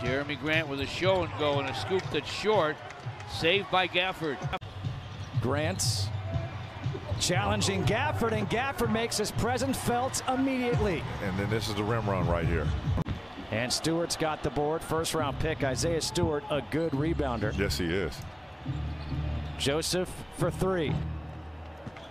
Jerami Grant with a show and go and a scoop that's short. Saved by Gafford. Grant's challenging Gafford, and Gafford makes his presence felt immediately. And then this is the rim run right here. And Stewart's got the board. First round pick, Isaiah Stewart, a good rebounder. Yes, he is. Joseph for three.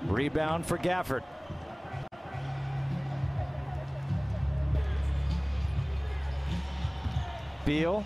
Rebound for Gafford. Beal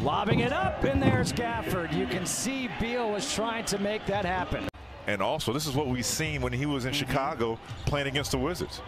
lobbing it up, and there's Gafford. You can see Beal was trying to make that happen. And also, this is what we've seen when he was in Chicago playing against the Wizards.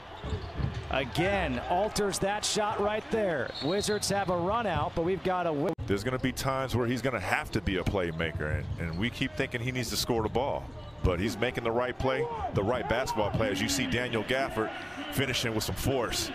Again, alters that shot right there. Wizards have a run out, but we've got a. There's going to be times where he's going to have to be a playmaker, and, and we keep thinking he needs to score the ball. But he's making the right play, the right basketball play, as you see Daniel Gafford finishing with some force.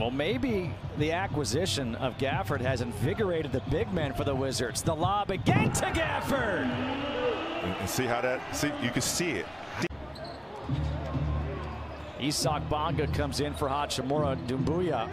Well, maybe the acquisition of Gafford has invigorated the big men for the Wizards. The lob again to Gafford. And, see how that, see, you can see it. Isaac Bonga comes in for Hachimura Doumbouya.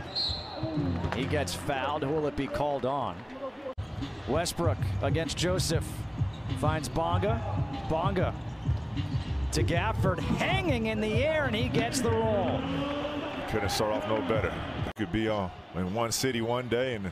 He gets fouled. Who will it be called on? Westbrook against Joseph. Finds Bonga. Bonga to Gafford hanging in the air and he gets the roll. Couldn't start off no better. Could be on in one city one day and,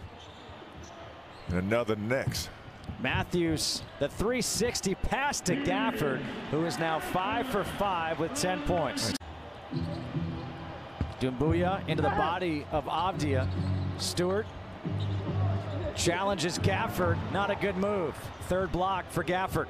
and another next. Mathews, the 360 pass to Gafford, who is now 5 for 5 with 10 points. Doumbouya into the body of Avdija. Stewart challenges Gafford. Not a good move. Third block for Gafford.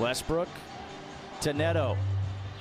Westbrook to Neto.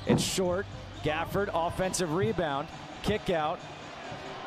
It's short. Gafford, offensive rebound. Kick out.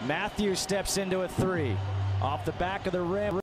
Mathews steps into a three. Off the back of the rim.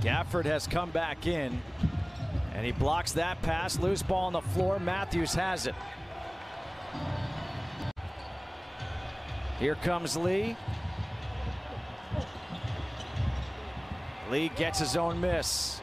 Gafford has come back in. And he blocks that pass. Loose ball on the floor. Mathews has it. Here comes Lee. Lee gets his own miss.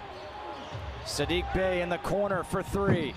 Saddiq Bey in the corner for three.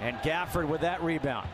And Gafford with that rebound.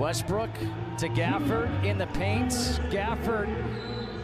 Westbrook to Gafford in the paint. Gafford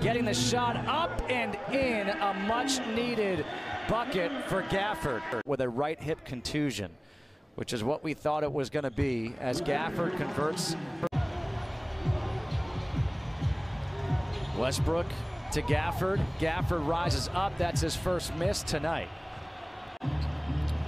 getting the shot up and in. A much needed bucket for Gafford with a right hip contusion, which is what we thought it was going to be as Gafford converts. Westbrook to Gafford. Gafford rises up. That's his first miss tonight.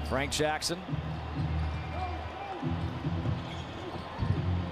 Frank Jackson.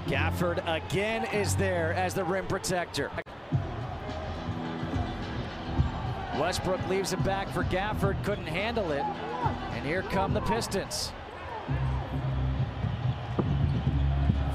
Gafford again is there as the rim protector. Westbrook leaves it back for Gafford, couldn't handle it. And here come the Pistons.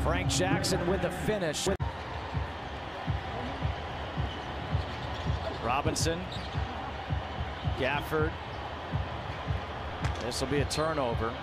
Frank Jackson with the finish. Robinson. Gafford. This will be a turnover.